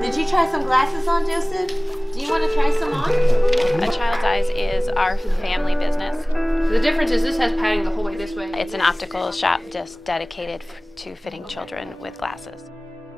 Did you try some glasses on, Joseph? Do you want to try some on? A Child's Eyes is our family business. The difference is this has padding the whole way this way. It's an optical shop just dedicated to fitting children with glasses.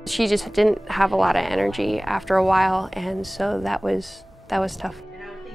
She just didn't have a lot of energy after a while, and so that was that was tough.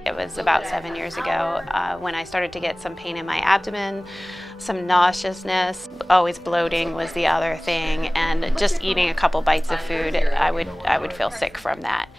It was about seven years ago uh, when I started to get some pain in my abdomen, some nauseousness, always bloating was the other thing, and just eating a couple bites of food, I would, I would feel sick from that.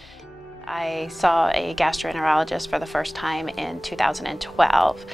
I saw a gastroenterologist for the first time in 2012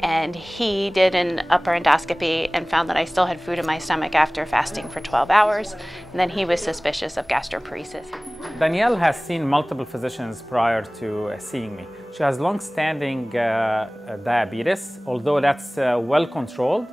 and he did an upper endoscopy and found that I still had food in my stomach after fasting for 12 hours and then he was suspicious of gastroparesis. Danielle has seen multiple physicians prior to uh, seeing me. She has long-standing uh, uh, diabetes, although that's uh, well controlled,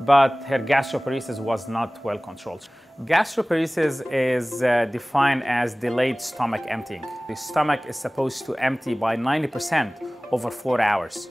but her gastroparesis was not well controlled. Gastroparesis is uh, defined as delayed stomach emptying. The stomach is supposed to empty by 90% over four hours.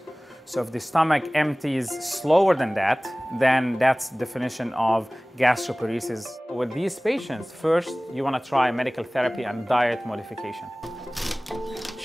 So if the stomach empties slower than that, then that's definition of gastroparesis. With these patients, first you want to try medical therapy and diet modification.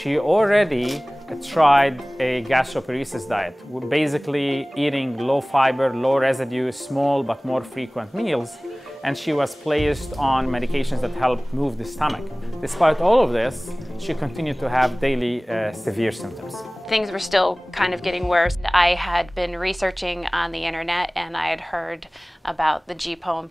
She already tried a gastroparesis diet, basically eating low fiber, low residue, small but more frequent meals and she was placed on medications that help move the stomach. Despite all of this, she continued to have daily uh, severe symptoms. Things were still kind of getting worse. I had been researching on the internet and I had heard about the GPOEM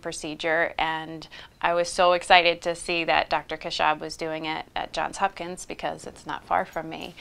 procedure and I was so excited to see that Dr. Khashab was doing it at Johns Hopkins because it's not far from me.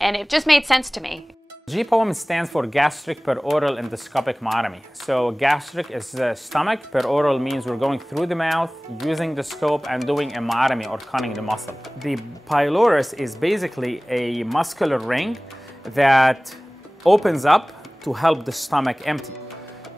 And it just made sense to me. GPOEM stands for gastric peroral endoscopic myotomy. So gastric is the stomach, peroral means we're going through the mouth, using the scope and doing a myotomy or cutting the muscle. The pylorus is basically a muscular ring that opens up to help the stomach empty.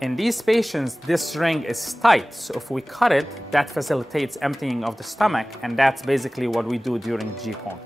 In these patients, this ring is tight, so if we cut it, that facilitates emptying of the stomach, and that's basically what we do during GPOEM.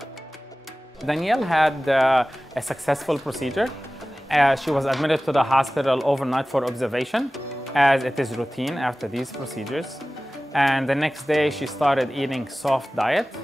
Danielle had uh, a successful procedure. Uh, she was admitted to the hospital overnight for observation, as it is routine after these procedures. And the next day, she started eating soft diet.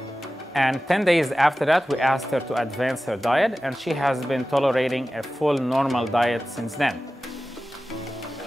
And 10 days after that, we asked her to advance her diet, and she has been tolerating a full normal diet since then.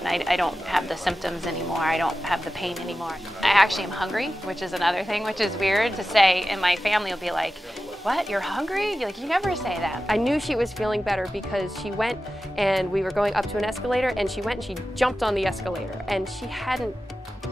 I, I, don't have the symptoms anymore. I don't have the pain anymore. I actually am hungry, which is another thing, which is weird to say. And my family will be like, what, you're hungry? Like, you never say that. I knew she was feeling better because she went and we were going up to an escalator and she went and she jumped on the escalator and she hadn't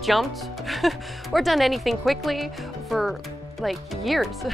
jumped or done anything quickly for like years.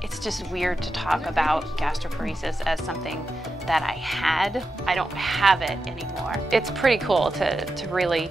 It's just weird to talk about gastroparesis as something that I had. I don't have it anymore. It's pretty cool to, to really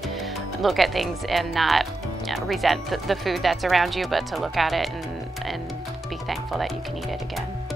look at things and not you know, resent the, the food that's around you, but to look at it and, thankful that you can eat it again.